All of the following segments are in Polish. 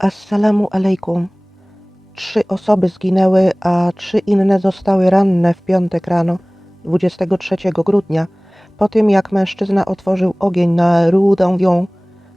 Assalamu alaikum. Trzy osoby zginęły, a trzy inne zostały ranne w piątek rano 23 grudnia po tym, jak mężczyzna otworzył ogień na Rue d'Envion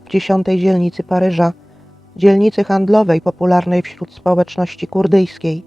w dziesiątej dzielnicy Paryża, dzielnicy handlowej popularnej wśród społeczności kurdyjskiej.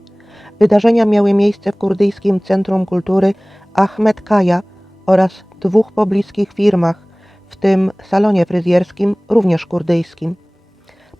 Wydarzenia miały miejsce w kurdyjskim Centrum Kultury Ahmed Kaya oraz dwóch pobliskich firmach, w tym salonie fryzjerskim, również kurdyjskim.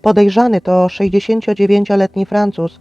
Podejrzany to 69-letni Francuz,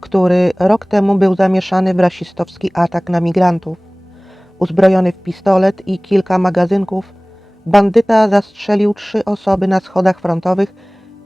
który rok temu był zamieszany w rasistowski atak na migrantów. Uzbrojony w pistolet i kilka magazynków, bandyta zastrzelił trzy osoby na schodach frontowych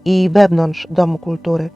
i wewnątrz Domu Kultury.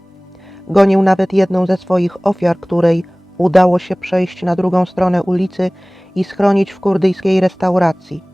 Gonił nawet jedną ze swoich ofiar, której udało się przejść na drugą stronę ulicy i schronić w kurdyjskiej restauracji.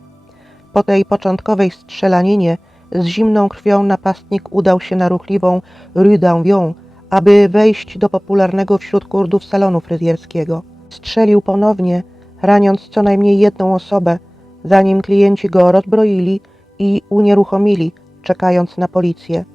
Po tej początkowej strzelaninie z zimną krwią napastnik udał się na ruchliwą Rue d'Envion, aby wejść do popularnego wśród Kurdów salonu fryzjerskiego. Strzelił ponownie, raniąc co najmniej jedną osobę, zanim klienci go rozbroili i unieruchomili, czekając na policję.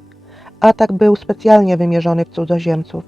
Atak był specjalnie wymierzony w cudzoziemców.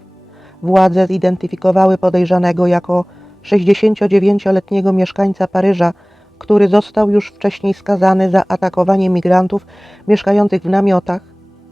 Władze zidentyfikowały podejrzanego jako 69-letniego mieszkańca Paryża, który został już wcześniej skazany za atakowanie migrantów mieszkających w namiotach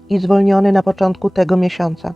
i zwolniony na początku tego miesiąca.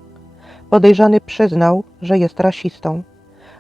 Podejrzany przyznał, że jest rasistą.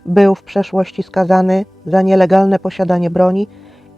Był w przeszłości skazany za nielegalne posiadanie broni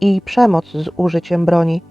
i przemoc z użyciem broni,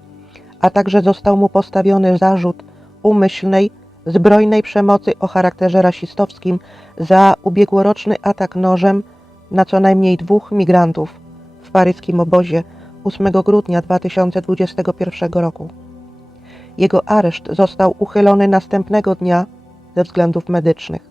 a także został mu postawiony zarzut umyślnej, zbrojnej przemocy o charakterze rasistowskim za ubiegłoroczny atak nożem na co najmniej dwóch migrantów w paryskim obozie 8 grudnia 2021 roku. Jego areszt został uchylony następnego dnia ze względów medycznych.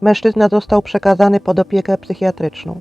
Mężczyzna został przekazany pod opiekę psychiatryczną.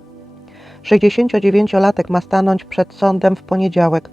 69-latek ma stanąć przed sądem w poniedziałek,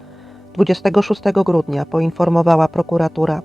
26 grudnia, poinformowała prokuratura.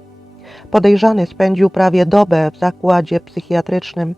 Podejrzany spędził prawie dobę w zakładzie psychiatrycznym,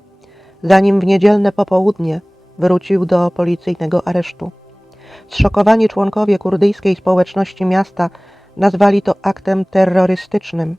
zanim w niedzielne popołudnie wrócił do policyjnego aresztu. Zszokowani członkowie kurdyjskiej społeczności miasta nazwali to aktem terrorystycznym.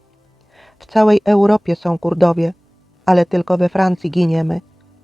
W całej Europie są Kurdowie, ale tylko we Francji giniemy,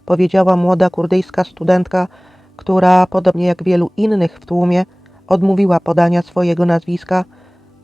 powiedziała młoda kurdyjska studentka, która, podobnie jak wielu innych w tłumie, odmówiła podania swojego nazwiska,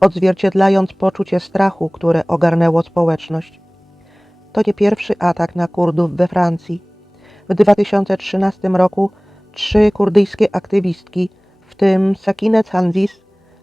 odzwierciedlając poczucie strachu, które ogarnęło społeczność. To nie pierwszy atak na Kurdów we Francji. W 2013 roku trzy kurdyjskie aktywistki, w tym Sakinet Hanzis,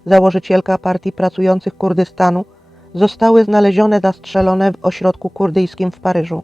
założycielka Partii Pracujących Kurdystanu, zostały znalezione zastrzelone w ośrodku kurdyjskim w Paryżu.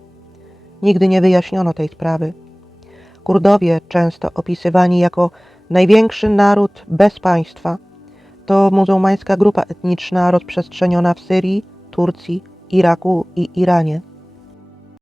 Nigdy nie wyjaśniono tej sprawy. Kurdowie, często opisywani jako największy naród bez państwa, to muzułmańska grupa etniczna rozprzestrzeniona w Syrii, Turcji, Iraku i Iranie.